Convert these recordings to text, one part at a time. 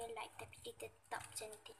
punya light tapi dia tetap cantik.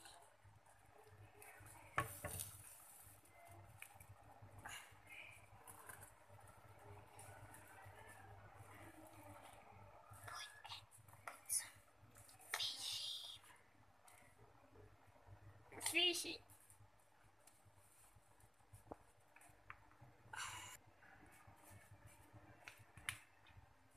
Fishy.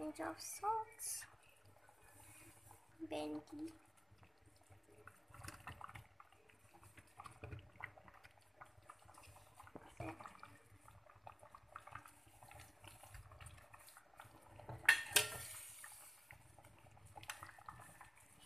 Pinch of salt. Bendy.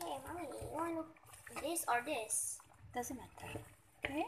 Hey, mommy, you want this or this? Doesn't matter. Okay?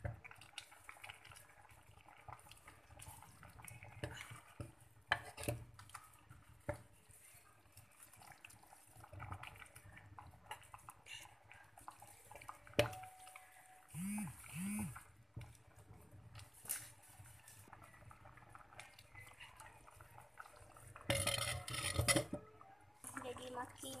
Makin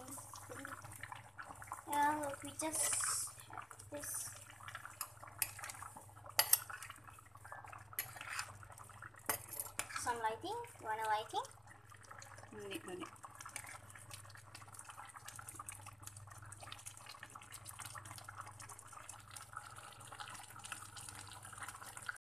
Yeah, look, we just have this. Some lighting? You want a lighting? No no need.